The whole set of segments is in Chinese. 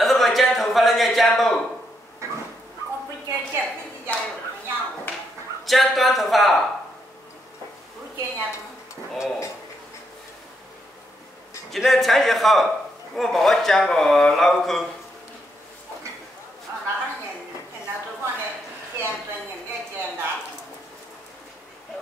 那是不剪头发人家剪不？我不剪剪自己家有人养我，剪短头发。不剪呀。哦。今天天气好，我帮我剪个脑壳。哦，那个人现在做饭的剪成人家剪的。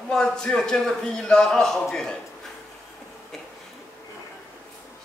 我只要剪得比你那哈好点还。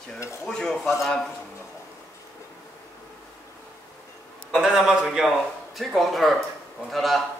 现在科学发展不同了哈。光头上没中奖哦。推光头儿，光头的。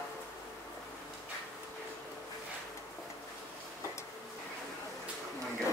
那个，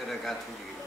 我得干推几个。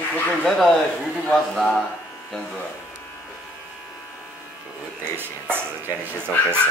你不准在这 YouTube 做啥子啊？这样子。不得行，自己的去做个事。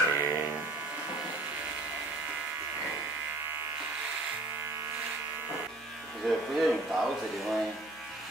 不是，不要用刀子的嘛，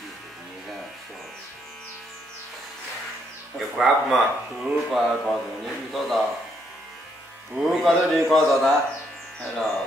你你看说。要刮不嘛？不刮刮着，你遇到到，不刮着你刮着的，哎了，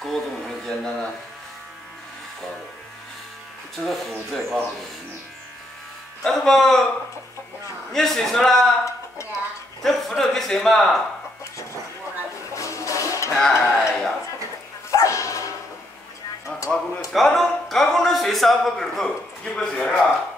各种很简单啊，刮着，只是胡子刮好点。那是不？你岁数了？这裤头给谁嘛？哎呀！啊，高中的高中高中的睡少不个头，你不睡了？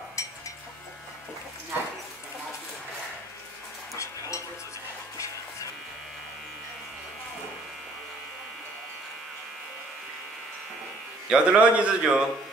要得了，你这就。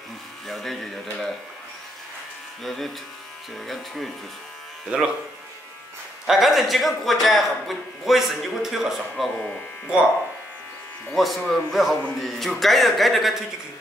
嗯，要得就要得了，要得腿，这个腿就是。要得了。哎，刚才几个给我讲一下，我我也是你给我腿下说。哪个？我。我手没好问题。就该着该着该腿就可以。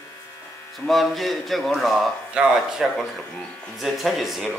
什么？你剪光头啊？啊，剪光头，嗯，热天就热了，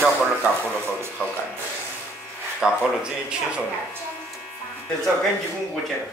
干活了干活了好好干，干活了最轻松的。你找根筋给我剪。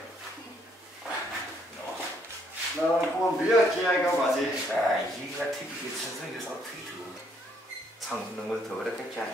那我没有剪干嘛子？哎，你个腿皮身上有啥腿头？长那我头发都该剪了。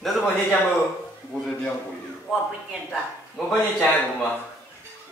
那是帮你剪不？我这两个月。我不剪短。我帮你剪一个嘛。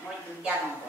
我就剪那个。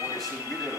我的手没得了。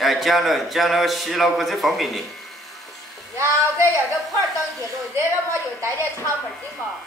哎，剪了剪了，洗脑壳最方便的。要给要给泡儿当去了，这个嘛就带点茶门的嘛。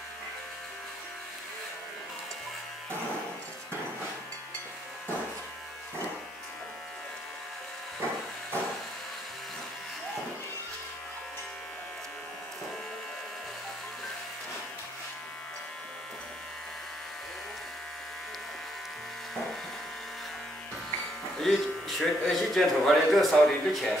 你学那些剪头发的都少了一点钱喽。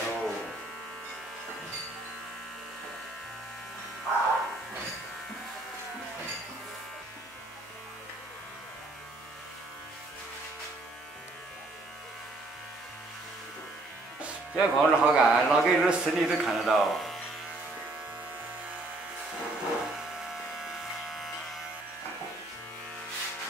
剪光头好干，哪个有点生意都看得到。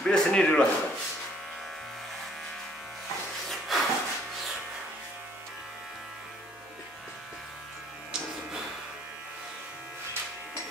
没得生意的了是吧？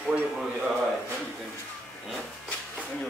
我一会儿要蒸一蒸，嗯。蒸就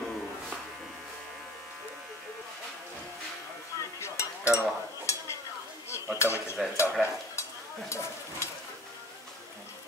干了吗？我等会就再找回来。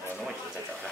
我等会就再找回来。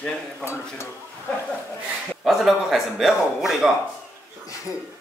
剪放点皮头。老子脑壳还是没和我的嘎，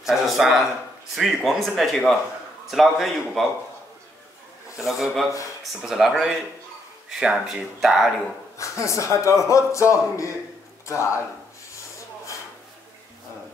还是算属于光身来去嘎。这脑壳有个包，这脑壳包是不是那会儿的旋皮大流。啥叫我装的大流？嗯。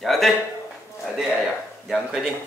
要得，两块钱。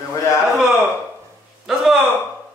两块钱。老师傅，老师傅，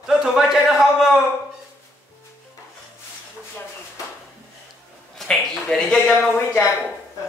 这头发剪得好不？嘿，一边的姐姐们我也剪过，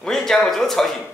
我也剪过这个造型。